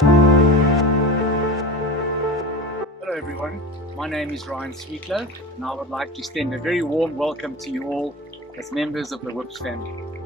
Hello everyone, my name is Ryan Sweetlow and I would like to extend a very warm welcome to you all as members of the WHPS family.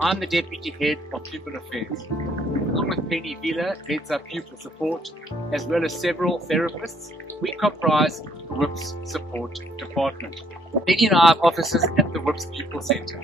I'm the Deputy Head of Pupil Affairs. Along with Penny Villa, heads up pupil support, as well as several therapists, we comprise the WHPS support department. Penny and I have offices at the WHPS Pupil Centre.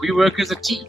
We work as a team,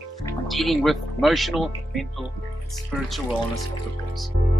dealing with emotional, mental, spiritual wellness of the WHPS.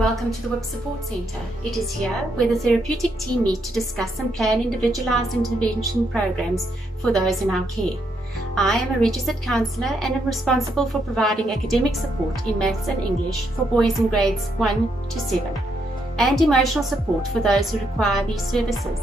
welcome to the WHPS Support Centre. It is here where the therapeutic team meet to discuss and plan individualised intervention programs for those in our care. I am a registered counsellor and am responsible for providing academic support in maths and English for boys in grades 1 to 7 and emotional support for those who require these services.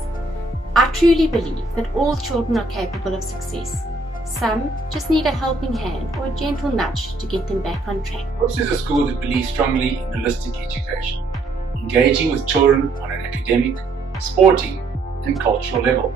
I truly believe that all children are capable of success some just need a helping hand or a gentle nudge to get them back on track. WHPS is a school that believes strongly in holistic education, engaging with children on an academic, sporting, and cultural level.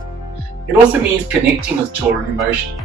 It also means connecting with children emotionally.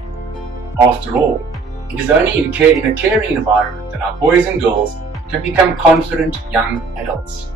After all, it is only in, care, in a caring environment that our boys and girls can become confident young adults.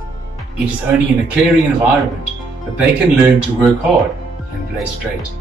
It is only in a caring environment that they can learn to work hard and play straight.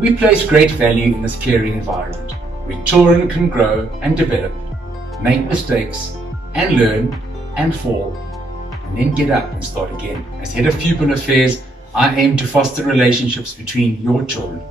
We place great value in this caring environment where children can grow and develop, make mistakes and learn and fall and then get up and start again. As head of pupil affairs, I aim to foster relationships between your children.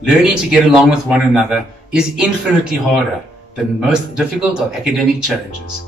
Learning to get along with one another is infinitely harder than most difficult of academic challenges.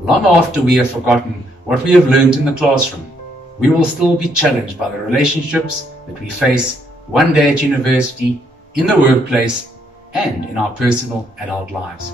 Long after we have forgotten what we have learned in the classroom, we will still be challenged by the relationships that we face one day at university, in the workplace, and in our personal adult lives.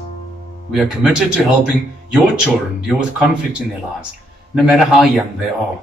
We are committed to helping your children deal with conflict in their lives, no matter how young they are.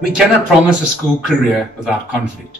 We cannot promise a school career without conflict.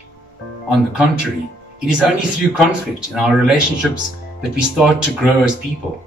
On the contrary, it is only through conflict in our relationships that we start to grow as people,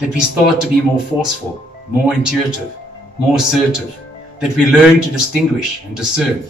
that we start to be more forceful, more intuitive, more assertive, that we learn to distinguish and discern,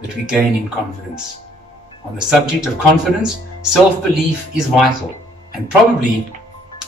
that we gain in confidence. On the subject of confidence, self-belief is vital and probably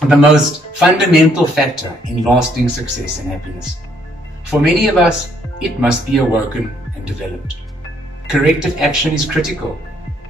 the most fundamental factor in lasting success and happiness. For many of us, it must be awoken and developed. Corrective action is critical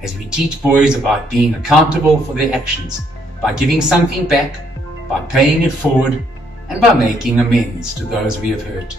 as we teach boys about being accountable for their actions by giving something back, by paying it forward, and by making amends to those we have hurt.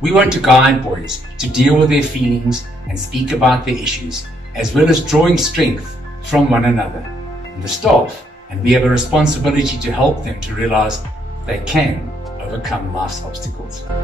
We want to guide boys to deal with their feelings and speak about their issues as well as drawing strength from one another and the staff. And we have a responsibility to help them to realize they can overcome life's obstacles. Hi,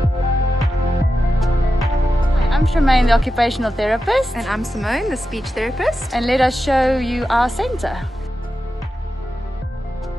I'm Tremaine, the occupational therapist. And I'm Simone, the speech therapist. And let us show you our centre.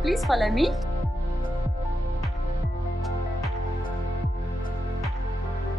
Please follow me.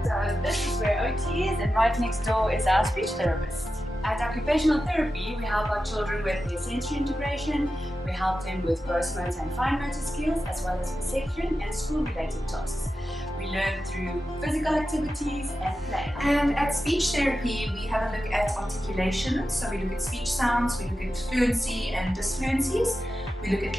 So this is where OT is and right next door is our speech therapist. At occupational therapy, we help our children with their sensory integration, we help them with gross motor and fine motor skills, as well as perception and school-related tasks. We learn through physical activities and play. And at speech therapy, we have a look at articulation. So we look at speech sounds, we look at fluency and disfluencies. We look at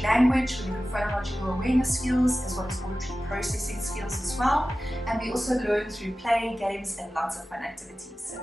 language, we look at phonological awareness skills, as well as auditory processing skills as well. And we also learn through play, games, and lots of fun activities. So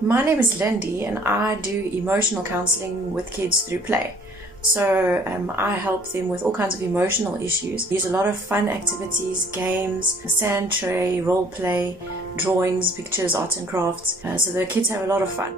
my name is Lindy, and I do emotional counseling with kids through play. So um, I help them with all kinds of emotional issues. Use a lot of fun activities, games, sand tray, role play, drawings, pictures, arts and crafts. Uh, so the kids have a lot of fun.